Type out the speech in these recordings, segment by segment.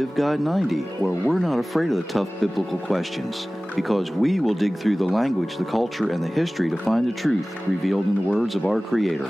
listening Give God 90, where we're not afraid of the tough biblical questions, because we will dig through the language, the culture, and the history to find the truth revealed in the words of our Creator.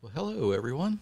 Well, hello, everyone.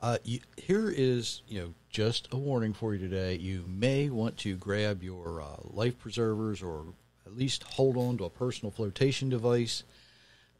Uh, you, here is, you know, just a warning for you today. You may want to grab your uh, life preservers or at least hold on to a personal flotation device.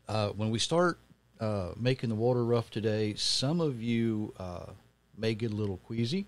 Uh, when we start uh, making the water rough today, some of you uh, may get a little queasy.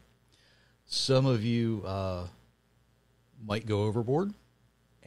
Some of you uh, might go overboard.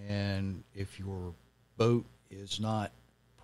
And if your boat is not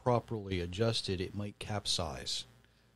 properly adjusted, it might capsize.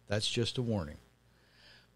That's just a warning.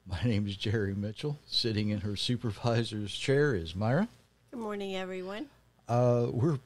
My name is Jerry Mitchell. Sitting in her supervisor's chair is Myra. Good morning, everyone. Uh, we're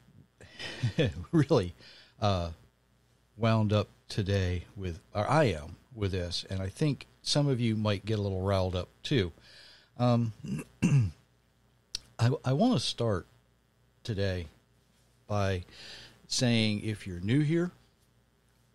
really uh, wound up today with, or I am with this, and I think some of you might get a little riled up too. Um, I, I want to start today by saying if you're new here,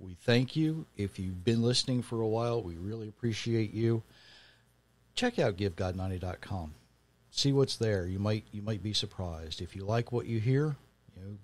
we thank you. If you've been listening for a while, we really appreciate you check out givegod90.com. See what's there. You might you might be surprised. If you like what you hear, you know,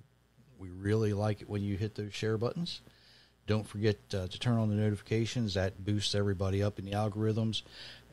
we really like it when you hit those share buttons. Don't forget uh, to turn on the notifications. That boosts everybody up in the algorithms.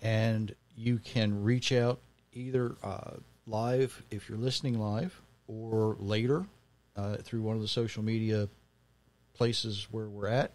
And you can reach out either uh, live if you're listening live or later uh, through one of the social media places where we're at.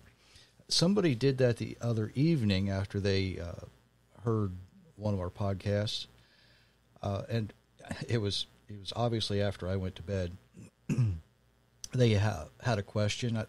Somebody did that the other evening after they uh, heard one of our podcasts, uh, and it was it was obviously after I went to bed. they ha- had a question. I,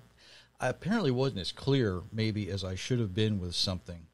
I, apparently wasn't as clear, maybe as I should have been with something.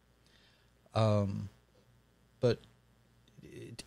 Um, but it,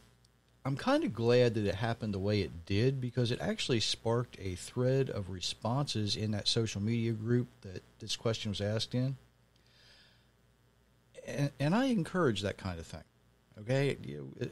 I'm kind of glad that it happened the way it did because it actually sparked a thread of responses in that social media group that this question was asked in. And, and I encourage that kind of thing. Okay,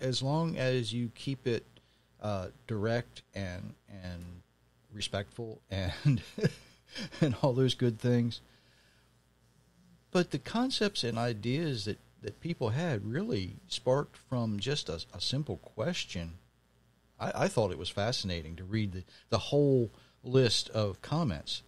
as long as you keep it uh, direct and and respectful and and all those good things. But the concepts and ideas that, that people had really sparked from just a, a simple question. I, I, thought it was fascinating to read the, the whole list of comments.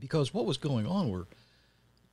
Because what was going on were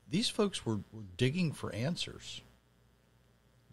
these folks were, were digging for answers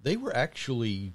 they were actually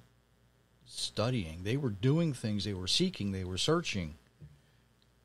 studying. They were doing things. They were seeking. They were searching.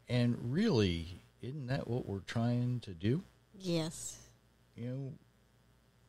And really, isn't that what we're trying to do? Yes. You know,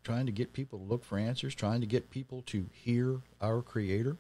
trying to get people to look for answers, trying to get people to hear our Creator.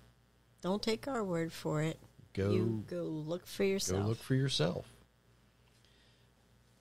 Don't take our word for it. Go you go look for yourself. Go look for yourself.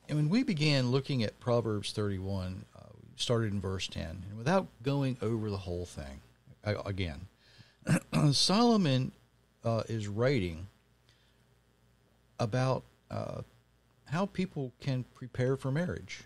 And when we began looking at Proverbs 31, uh, we started in verse 10. And without going over the whole thing, again. Solomon uh, is writing about uh, how people can prepare for marriage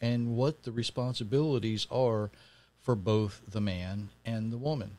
and what the responsibilities are for both the man and the woman.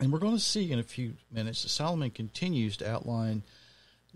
And we're going to see in a few minutes that Solomon continues to outline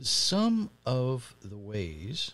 some of the ways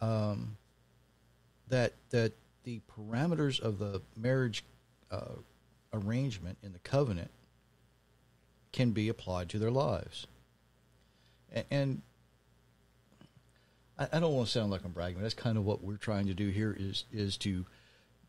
um, that that the parameters of the marriage uh, arrangement in the covenant can be applied to their lives. And, I, don't want to sound like I'm bragging, but that's kind of what we're trying to do here is is to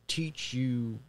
teach you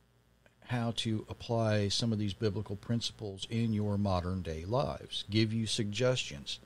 how to apply some of these biblical principles in your modern day lives, give you suggestions.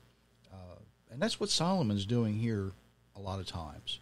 Uh, and that's what Solomon's doing here a lot of times.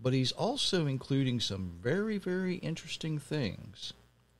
But he's also including some very, very interesting things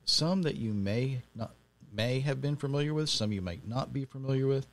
some that you may not may have been familiar with, some you might not be familiar with.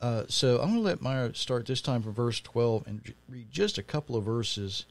Uh, so I'm going to let Myra start this time from verse 12 and read just a couple of verses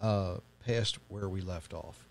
uh, past where we left off.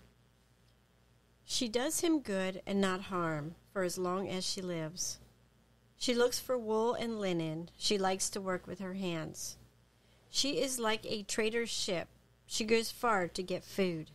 She does him good and not harm for as long as she lives. She looks for wool and linen. She likes to work with her hands. She is like a trader's ship. She goes far to get food.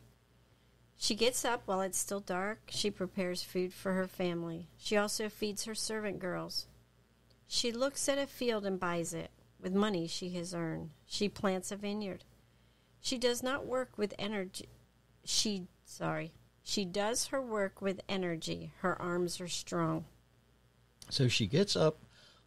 She gets up while it's still dark. She prepares food for her family. She also feeds her servant girls. She looks at a field and buys it with money she has earned. She plants a vineyard. She does not work with energy. She, sorry, she does her work with energy. Her arms are strong. So she gets up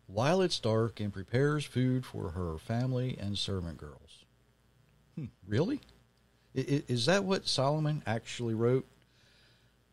while it's dark and prepares food for her family and servant girls. Hmm, really? Is that what Solomon actually wrote?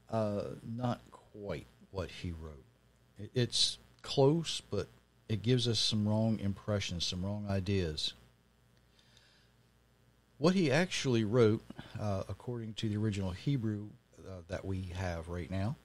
Uh, not quite what he wrote. It's close, but it gives us some wrong impressions, some wrong ideas. What he actually wrote, uh, according to the original Hebrew uh, that we have right now,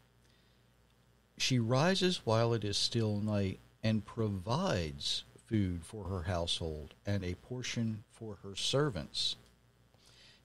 she rises while it is still night and provides food for her household and a portion for her servants.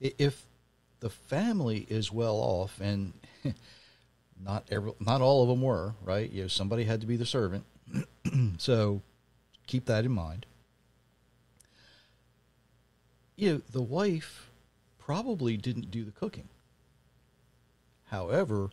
If the family is well off, and not every, not all of them were, right? You know, somebody had to be the servant, so keep that in mind. You know, the wife probably didn't do the cooking. However,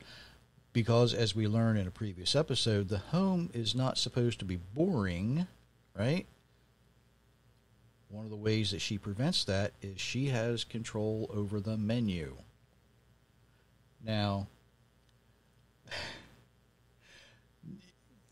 because as we learned in a previous episode, the home is not supposed to be boring, right? One of the ways that she prevents that is she has control over the menu. Now,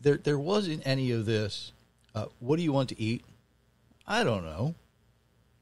there there wasn't any of this. Uh, what do you want to eat? I don't know.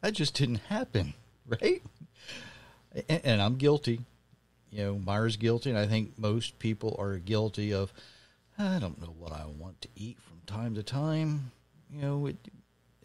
That just didn't happen, right? And, and I'm guilty you know, Myra's guilty, and I think most people are guilty of, I don't know what I want to eat from time to time. You know, it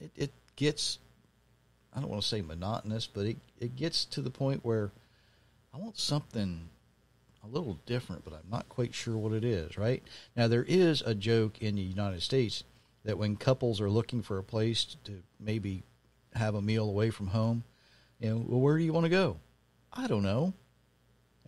it, it gets, I don't want to say monotonous, but it, it gets to the point where I want something a little different, but I'm not quite sure what it is, right? Now, there is a joke in the United States that when couples are looking for a place to maybe have a meal away from home, you know, well, where do you want to go? I don't know.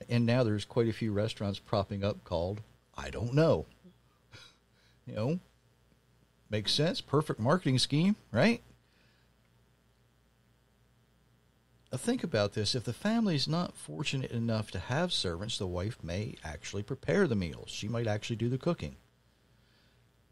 And now there's quite a few restaurants propping up called I don't know. You know, makes sense. Perfect marketing scheme, right? Now think about this. If the family is not fortunate enough to have servants, the wife may actually prepare the meals. She might actually do the cooking.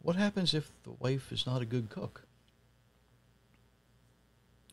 What happens if the wife is not a good cook?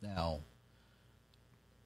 Now,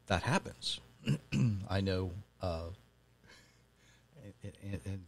that happens. I know uh, and, and, and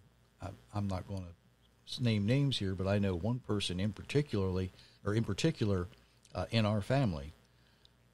I'm- not going to name names here, but I know one person in particularly, or in particular, uh, in our family.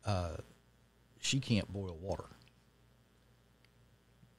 Uh, she can't boil water.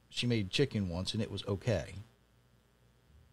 She made chicken once, and it was okay,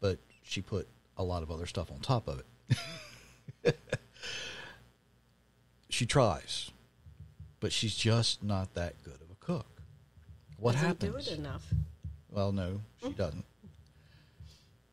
but she put a lot of other stuff on top of it. she tries, but she's just not that good of a cook. What Doesn't happens? do it enough. Well, no, she mm. doesn't.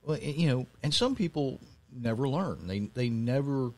Well, you know, and some people never learn. They they never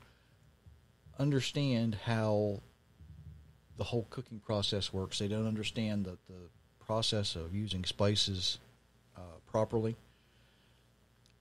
understand how the whole cooking process works. They don't understand the, the process of using spices uh, properly.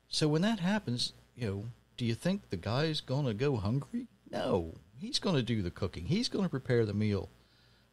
So when that happens, you know, do you think the guy's going to go hungry? No, he's going to do the cooking. He's going to prepare the meal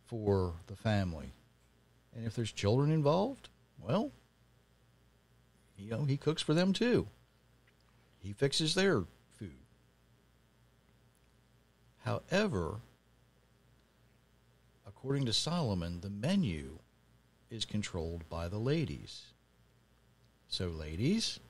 for the family. And if there's children involved, well, you know, he cooks for them too. He fixes their food. However, according to Solomon, the menu is controlled by the ladies. So, ladies,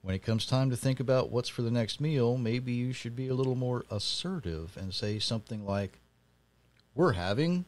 when it comes time to think about what's for the next meal, maybe you should be a little more assertive and say something like, We're having,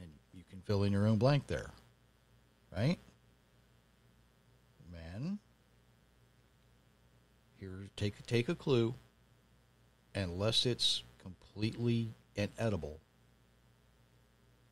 and you can fill in your own blank there, right? Men, here, take, take a clue, unless it's completely inedible,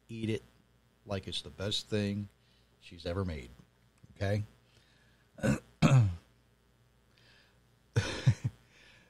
eat it like it's the best thing she's ever made. Okay?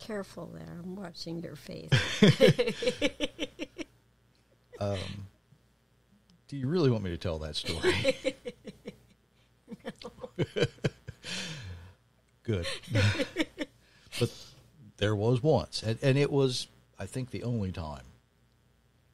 Careful there. I'm watching your face. Um, do you really want me to tell that story? Good. but there was once, and, and it was, I think, the only time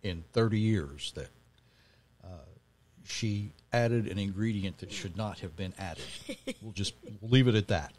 in 30 years that she added an ingredient that should not have been added. We'll just we'll leave it at that.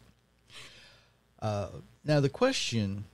Uh, now, the question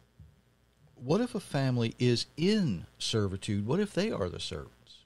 what if a family is in servitude? What if they are the servants?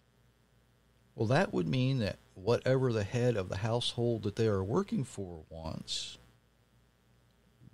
Well, that would mean that whatever the head of the household that they are working for wants,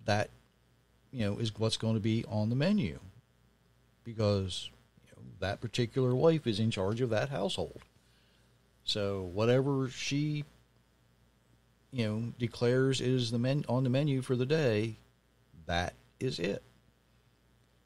that you know is what's going to be on the menu, because you know, that particular wife is in charge of that household. So whatever she you know declares is the men on the menu for the day, that is it.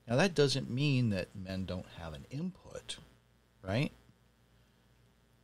Now that doesn't mean that men don't have an input, right?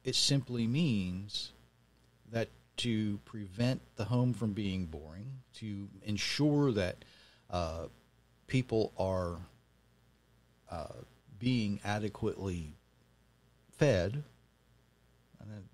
It simply means that to prevent the home from being boring, to ensure that uh, people are uh, being adequately fed,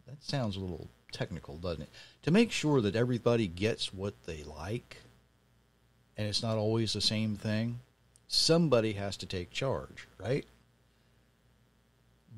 that, sounds a little technical, doesn't it? To make sure that everybody gets what they like, and it's not always the same thing, somebody has to take charge, right?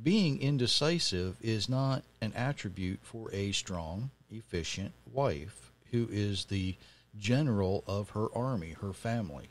Being indecisive is not an attribute for a strong, efficient wife who is the general of her army, her family.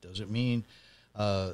Doesn't mean, uh,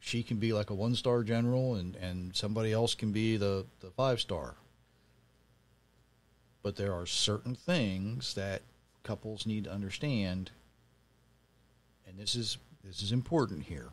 she can be like a one star general and, and somebody else can be the, the five star. But there are certain things that couples need to understand, and this is this is important here.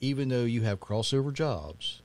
Even though you have crossover jobs,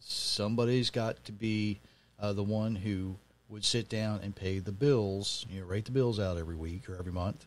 somebody's got to be uh, the one who would sit down and pay the bills, you know, write the bills out every week or every month.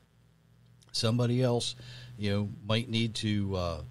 Somebody else, you know, might need to uh,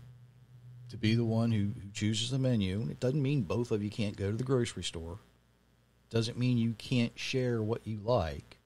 to be the one who, who chooses the menu. And it doesn't mean both of you can't go to the grocery store. It Doesn't mean you can't share what you like.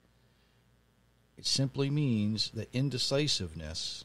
It simply means that indecisiveness,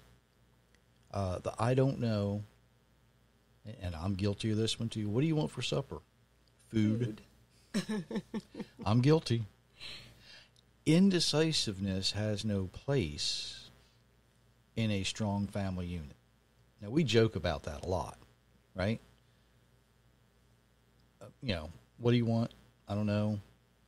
uh, the I don't know, and I'm guilty of this one too. What do you want for supper? Food. I'm guilty. Indecisiveness has no place in a strong family unit. Now, we joke about that a lot, right? Uh, you know, what do you want? I don't know.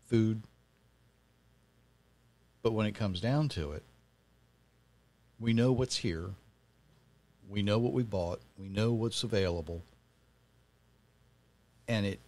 Food. But when it comes down to it, we know what's here. We know what we bought. We know what's available. And it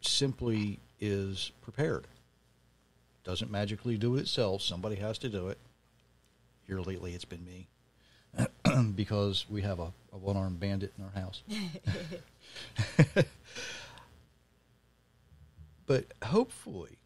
simply is prepared. Doesn't magically do it itself. Somebody has to do it. Here lately, it's been me because we have a, a one armed bandit in our house. but hopefully,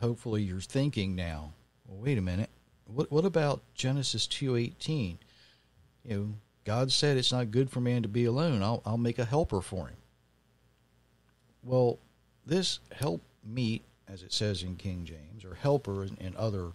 hopefully you're thinking now, well, wait a minute. What, what about Genesis 2.18? You know, God said it's not good for man to be alone. I'll, I'll make a helper for him. Well, this help meet, as it says in King James, or helper in, in other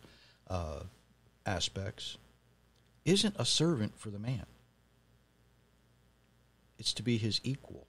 uh, aspects, isn't a servant for the man. It's to be his equal.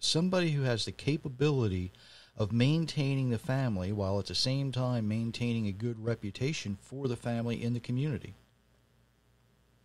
Somebody who has the capability of maintaining the family while at the same time maintaining a good reputation for the family in the community.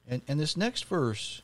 And, and this next verse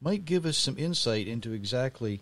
might give us some insight into exactly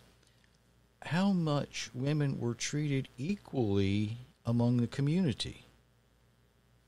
how much women were treated equally among the community.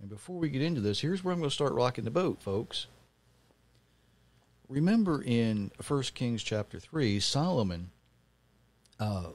And before we get into this, here's where I'm going to start rocking the boat, folks. Remember in 1 Kings chapter 3, Solomon uh,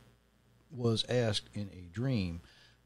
was asked in a dream.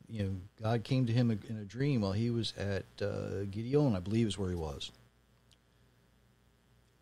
You know, God came to him in a dream while he was at uh, Gibeon, I believe is where he was,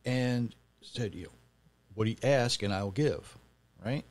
and said, "You know, what do you ask, and I will give." Right?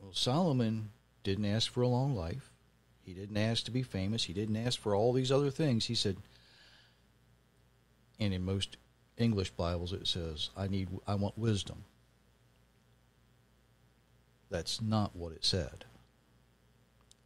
Well, Solomon didn't ask for a long life. He didn't ask to be famous. He didn't ask for all these other things. He said, and in most English Bibles it says, "I need, I want wisdom." That's not what it said.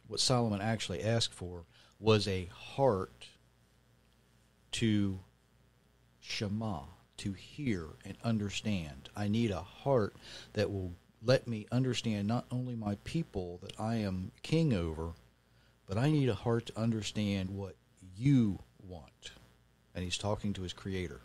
What Solomon actually asked for was a heart to Shema, to hear and understand. I need a heart that will let me understand not only my people that I am king over, but I need a heart to understand what you want. And he's talking to his creator.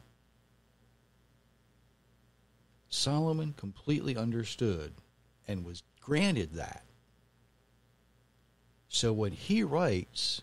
Solomon completely understood and was granted that. So when he writes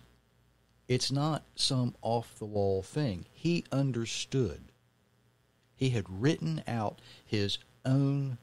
It's not some off the wall thing. He understood. He had written out his own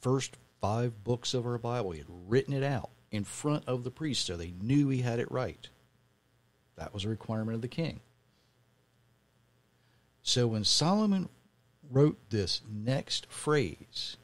first five books of our Bible. He had written it out in front of the priest so they knew he had it right. That was a requirement of the king. So when Solomon wrote this next phrase,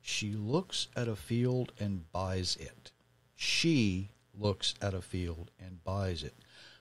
she looks at a field and buys it. She looks at a field and buys it.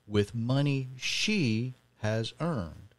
With money she has earned,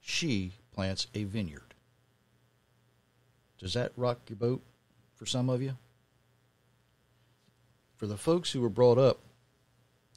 she plants a vineyard. Does that rock your boat for some of you? For the folks who were brought up,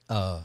uh,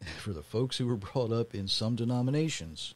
for the folks who were brought up in some denominations,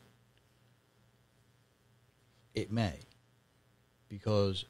it may. Because,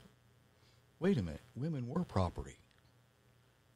wait a minute, women were property.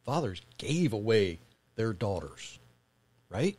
Fathers gave away their daughters, right?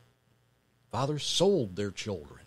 Fathers sold their children,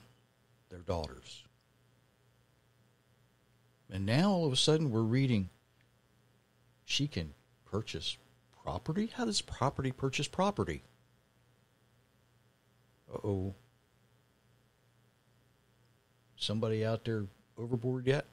their daughters. And now all of a sudden we're reading she can purchase property? How does property purchase property? oh. Somebody out there overboard yet?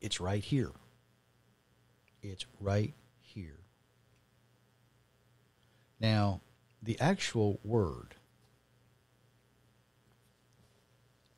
It's right here. It's right here. Now, the actual word,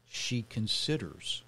she considers,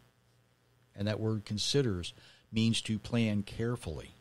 and that word considers means to plan carefully.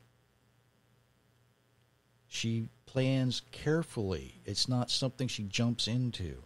She plans carefully. It's not something she jumps into.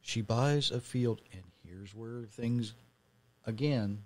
She buys a field, and here's where things, again,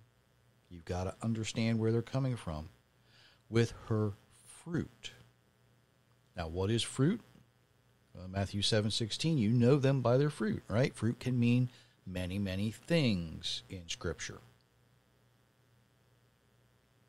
you've got to understand where they're coming from, with her fruit. Now, what is fruit? Uh, Matthew 7 16, you know them by their fruit, right? Fruit can mean many, many things in Scripture.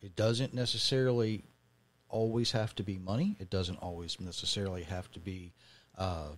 It doesn't necessarily always have to be money. It doesn't always necessarily have to be uh,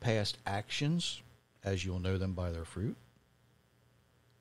past actions, as you'll know them by their fruit.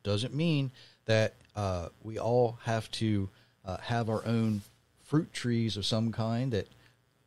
Doesn't mean that uh, we all have to uh, have our own fruit trees of some kind that,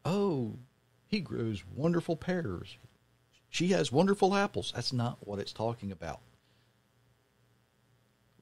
oh, he grows wonderful pears. She has wonderful apples. That's not what it's talking about.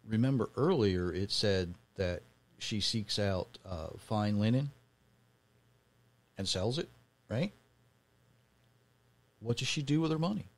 Remember earlier it said that she seeks out uh, fine linen and sells it, right? What does she do with her money?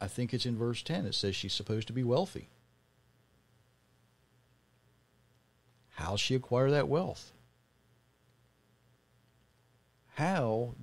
I think it's in verse 10. It says she's supposed to be wealthy. How's she acquire that wealth? How,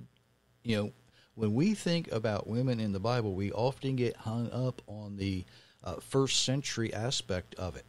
you know, when we think about women in the Bible, we often get hung up on the uh, first century aspect of it.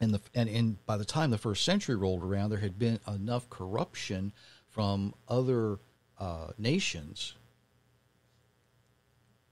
And, the, and, and by the time the first century rolled around, there had been enough corruption from other uh, nations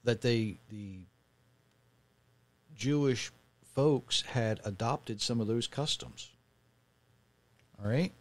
that they the Jewish folks had adopted some of those customs. All right.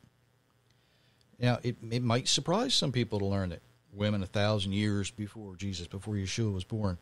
Now it it might surprise some people to learn that women a thousand years before Jesus, before Yeshua was born,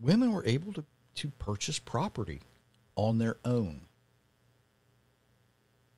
women were able to to purchase property on their own.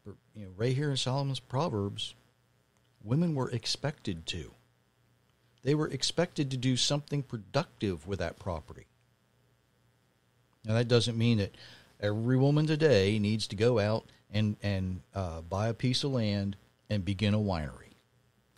But, you know, right here in Solomon's Proverbs, women were expected to. They were expected to do something productive with that property. Now, that doesn't mean that every woman today needs to go out and, and uh, buy a piece of land and begin a winery.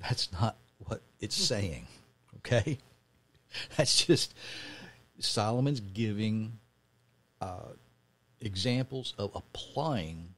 That's not what it's saying, okay? That's just Solomon's giving uh, examples of applying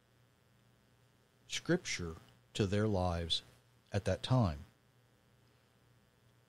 Scripture to their lives at that time.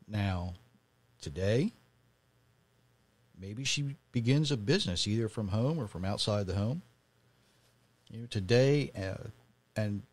Now, today, maybe she begins a business either from home or from outside the home. You know, today, uh, and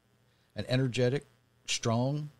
an energetic, strong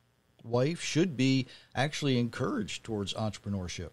wife should be actually encouraged towards entrepreneurship.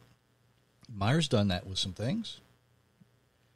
Myra's done that with some things.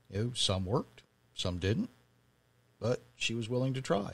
You know, some worked, some didn't, but she was willing to try.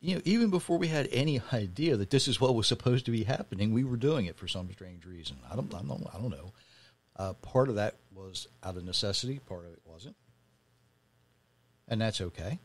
You know, even before we had any idea that this is what was supposed to be happening, we were doing it for some strange reason. I don't, I don't, I don't know. Uh, part of that was out of necessity. Part of it wasn't. and that's okay.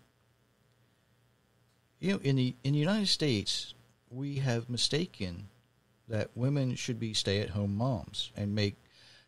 You know, in the in the United States, we have mistaken that women should be stay-at-home moms and make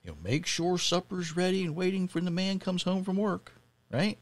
you know make sure supper's ready and waiting for the man comes home from work, right?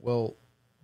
Well,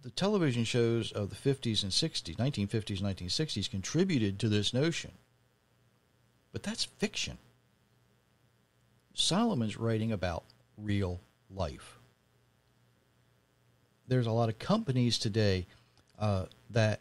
the television shows of the 50s and 60s, 1950s, 1960s contributed to this notion. But that's fiction. Solomon's writing about real life. There's a lot of companies today uh, that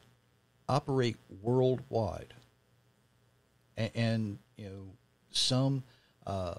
operate worldwide, and, and, you know some uh,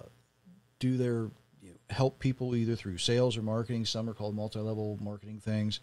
do their you know, help people either through sales or marketing. Some are called multi-level marketing things.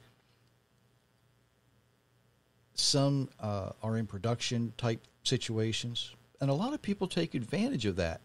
Some uh, are in production type situations, and a lot of people take advantage of that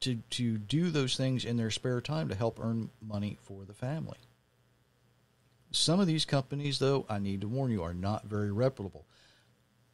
to to do those things in their spare time to help earn money for the family. Some of these companies, though, I need to warn you, are not very reputable.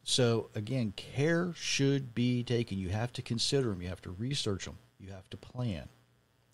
So again, care should be taken. You have to consider them. You have to research them. You have to plan.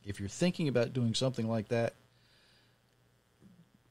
If you're thinking about doing something like that,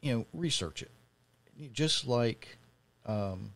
you know, research it. Just like, um,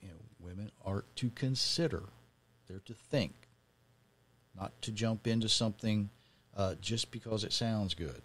you know, women are to consider. They're to think, not to jump into something uh, just because it sounds good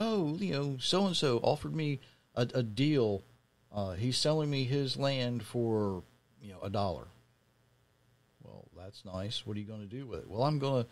oh, you know, so and so offered me a, a deal. Uh, he's selling me his land for, you know, a dollar. Well, that's nice. What are you going to do with it? Well, I'm going to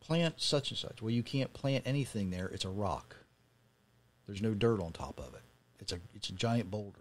plant such and such. Well, you can't plant anything there. It's a rock. There's no dirt on top of it. It's a it's a giant boulder.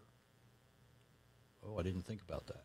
Oh, I didn't think about that.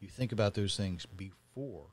You think about those things before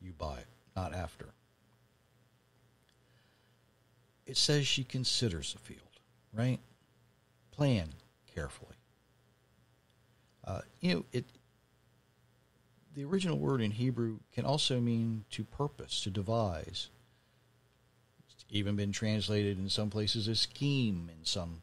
you buy it, not after it says she considers the field, right? Plan carefully. Uh, you know, it. The original word in Hebrew can also mean to purpose, to devise. It's even been translated in some places as scheme in some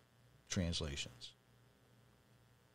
translations.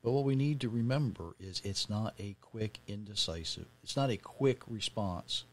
But what we need to remember is it's not a quick, indecisive, it's not a quick response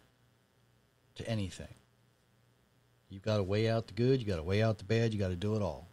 to anything. You've got to weigh out the good, you've got to weigh out the bad, you've got to do it all.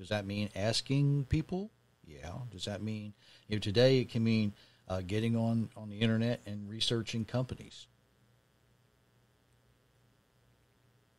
Does that mean asking people? Yeah. Does that mean you know, today it can mean uh, getting on on the internet and researching companies,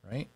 right?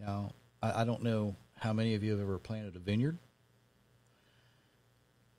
Now, I, I don't know how many of you have ever planted a vineyard.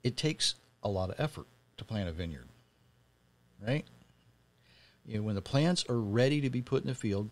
It takes a lot of effort to plant a vineyard, right? You know, when the plants are ready to be put in the field,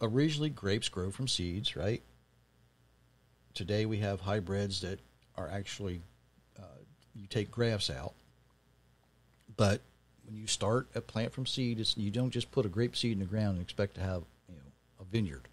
originally grapes grow from seeds, right? Today we have hybrids that are actually uh, you take grafts out, but when you start a plant from seed, you don't just put a grape seed in the ground and expect to have you know a vineyard.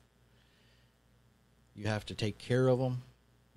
You have to take care of them.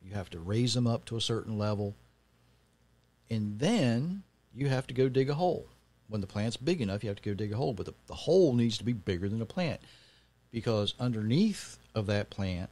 You have to raise them up to a certain level, and then you have to go dig a hole when the plant's big enough, you have to go dig a hole, but the, the hole needs to be bigger than the plant because underneath of that plant,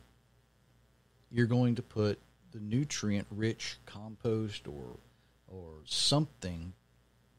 you're going to put the nutrient rich compost or or something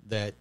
that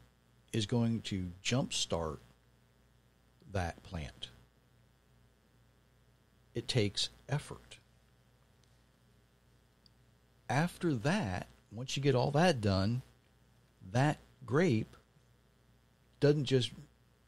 is going to jumpstart that plant. It takes effort. After that, once you get all that done, that grape doesn't just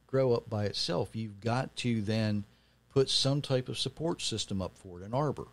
grow up by itself. You've got to then put some type of support system up for it, an arbor,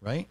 right?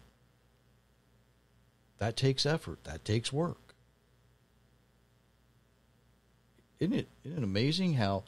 That takes effort. That takes work. Isn't it, isn't it amazing how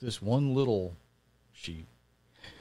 this one little she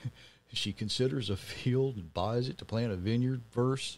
she considers a field and buys it to plant a vineyard verse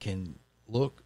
can look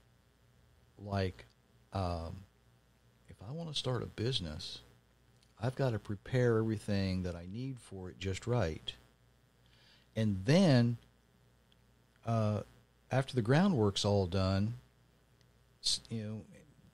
like um, if I want to start a business, I've got to prepare everything that I need for it just right. And then, uh, after the groundwork's all done, you know,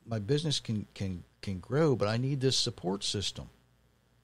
my business can, can, can grow, but I need this support system.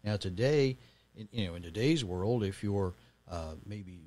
Now, today, in, you know, in today's world, if you're uh, maybe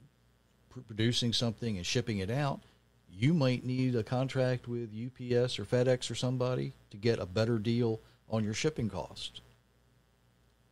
producing something and shipping it out, you might need a contract with UPS or FedEx or somebody to get a better deal on your shipping cost.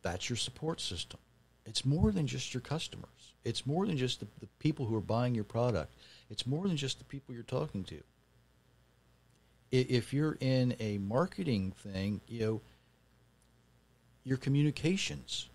That's your support system. It's more than just your customers. It's more than just the, the people who are buying your product. It's more than just the people you're talking to. If you're in a marketing thing, you know, your communications,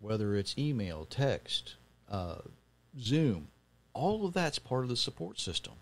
whether it's email, text, uh, Zoom, all of that's part of the support system.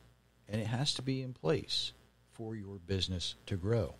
And it has to be in place for your business to grow.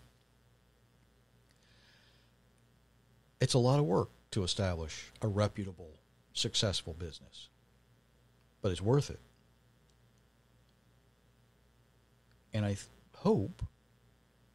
It's a lot of work to establish a reputable, successful business, but it's worth it. And I th- hope,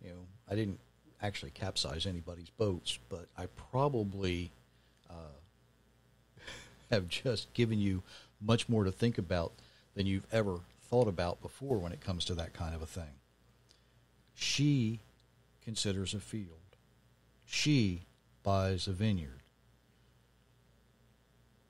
you know, I didn't actually capsize anybody's boats, but I probably uh, have just given you much more to think about than you've ever thought about before when it comes to that kind of a thing. She considers a field. She buys a vineyard.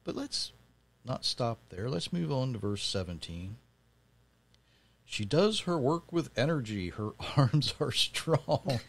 But let's not stop there. Let's move on to verse 17. She does her work with energy. Her arms are strong.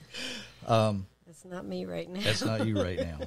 Um, That's not me right now. that's not you right now.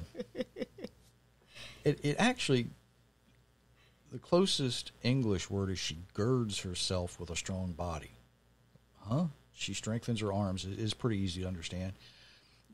It, it actually, the closest English word is she girds herself with a strong body. Huh? She strengthens her arms. It is pretty easy to understand.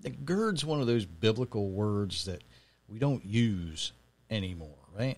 The gird's one of those biblical words that we don't use anymore, right?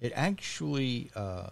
It actually, uh,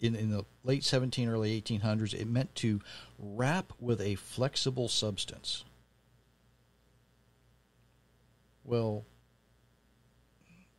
in, in the late 17, early 1800s, it meant to wrap with a flexible substance. Well,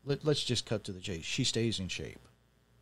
let, let's just cut to the chase. She stays in shape.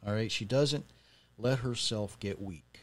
All right. She doesn't let herself get weak.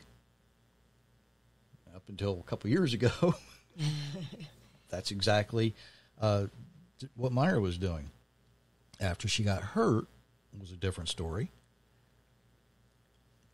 Up until a couple years ago, that's exactly uh, what Myra was doing. After she got hurt, was a different story.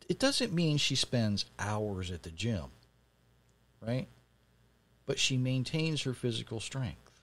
It doesn't mean she spends hours at the gym, right? But she maintains her physical strength.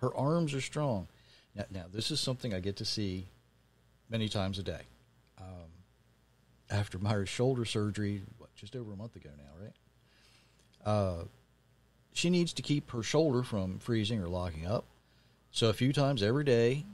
Her arms are strong. Now, now this is something I get to see many times a day. Um, after my shoulder surgery, what, just over a month ago now, right? Uh, she needs to keep her shoulder from freezing or locking up. So a few times every day,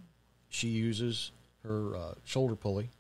she uses her uh, shoulder pulley.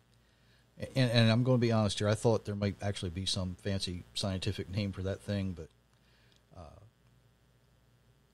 And, and I'm going to be honest here. I thought there might actually be some fancy scientific name for that thing, but uh,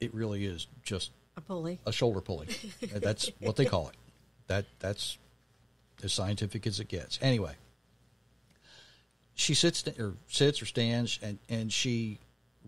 it really is just a pulley. a shoulder pulley. that's what they call it. That that's as scientific as it gets. Anyway, she sits or sits or stands, and and she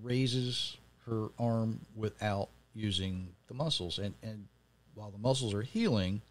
raises her arm without using the muscles. And and while the muscles are healing,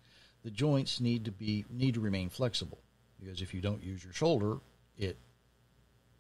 the joints need to be need to remain flexible because if you don't use your shoulder, it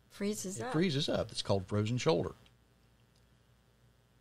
Freezes it up. freezes up. It's called frozen shoulder.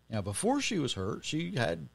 Now, before she was hurt, she had,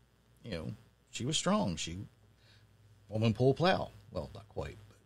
you know, she was strong. She woman pull plow. Well, not quite, but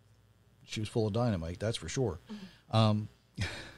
she was full of dynamite. That's for sure. Um,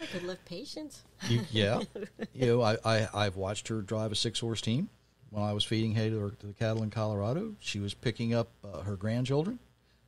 I could lift patients. you, yeah, you know, I, I I've watched her drive a six horse team when I was feeding hay to, her, to the cattle in Colorado. She was picking up uh, her grandchildren.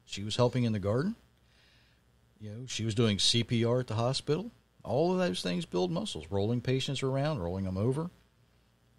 She was helping in the garden. You know, she was doing CPR at the hospital. All of those things build muscles. Rolling patients around, rolling them over.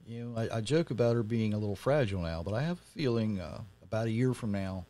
You know, I, I joke about her being a little fragile now, but I have a feeling uh, about a year from now,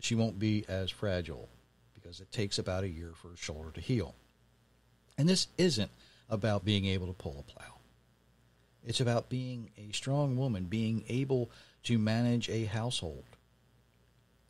she won't be as fragile because it takes about a year for her shoulder to heal. And this isn't about being able to pull a plow. It's about being a strong woman, being able to manage a household.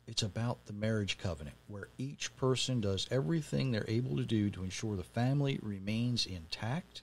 It's about the marriage covenant, where each person does everything they're able to do to ensure the family remains intact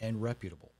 and reputable.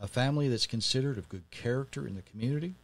A family that's considered of good character in the community.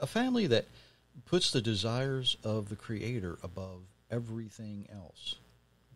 A family that puts the desires of the Creator above everything else.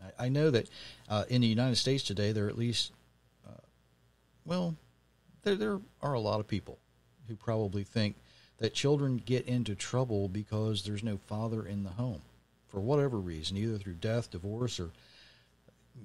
I, I know that uh, in the United States today, there are at least, uh, well, there, there are a lot of people who probably think that children get into trouble because there's no father in the home for whatever reason, either through death, divorce, or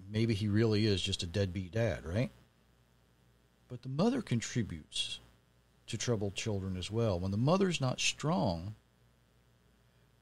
maybe he really is just a deadbeat dad, right? But the mother contributes to troubled children as well. When the mother's not strong,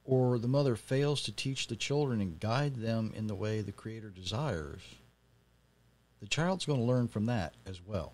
or the mother fails to teach the children and guide them in the way the Creator desires, the child's going to learn from that as well.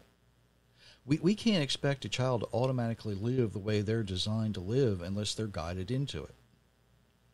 we, we can't expect a child to automatically live the way they're designed to live unless they're guided into it.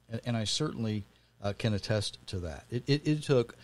And, and I certainly uh, can attest to that. It, it, it took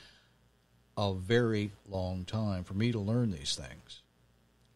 a very long time for me to learn these things.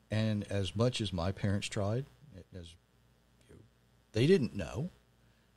And as much as my parents tried, as they didn't know,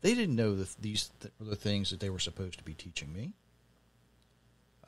they didn't know that these were the things that they were supposed to be teaching me.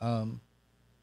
Um,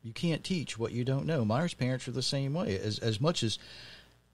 you can't teach what you don't know. Myra's parents are the same way. As as much as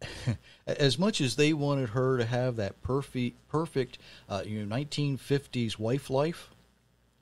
as much as they wanted her to have that perfect perfect uh, you know 1950s wife life,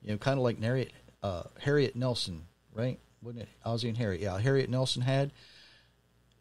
you know, kind of like Harriet uh, Harriet Nelson, right? Wasn't it Ozzie and Harriet? Yeah, Harriet Nelson had.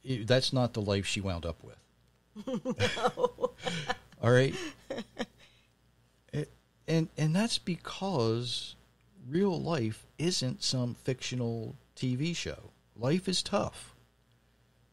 That's not the life she wound up with. All right. And and that's because real life isn't some fictional TV show. Life is tough.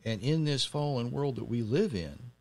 And in this fallen world that we live in,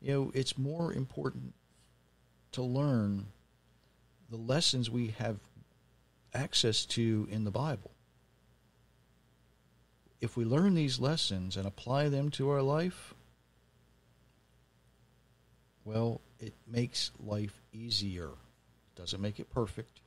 you know, it's more important to learn the lessons we have access to in the Bible. If we learn these lessons and apply them to our life, well, it makes life easier. Doesn't make it perfect.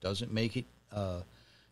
Doesn't make it uh,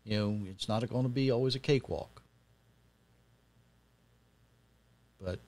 you know, it's not going to be always a cakewalk, but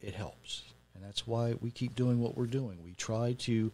it helps. And that's why we keep doing what we're doing. We try to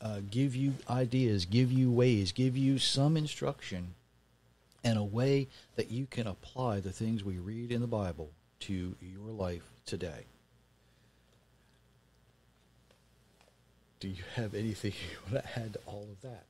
uh, give you ideas, give you ways, give you some instruction and a way that you can apply the things we read in the Bible to your life today. Do you have anything you want to add to all of that?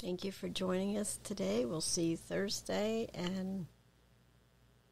Thank you for joining us today. We'll see you Thursday and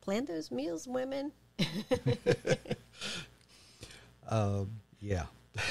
plan those meals, women. um, yeah.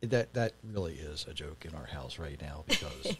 that that really is a joke in our house right now because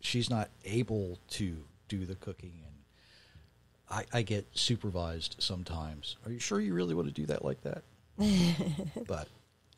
she's not able to do the cooking and I, I get supervised sometimes. Are you sure you really want to do that like that? but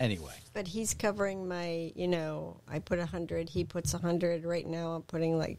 anyway. But he's covering my, you know, I put a 100, he puts a 100. Right now I'm putting like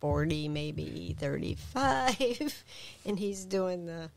40, maybe 35. and he's doing the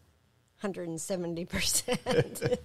170%.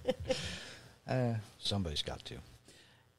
uh, somebody's got to.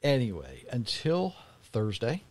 Anyway, until Thursday,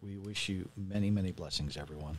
we wish you many, many blessings, everyone.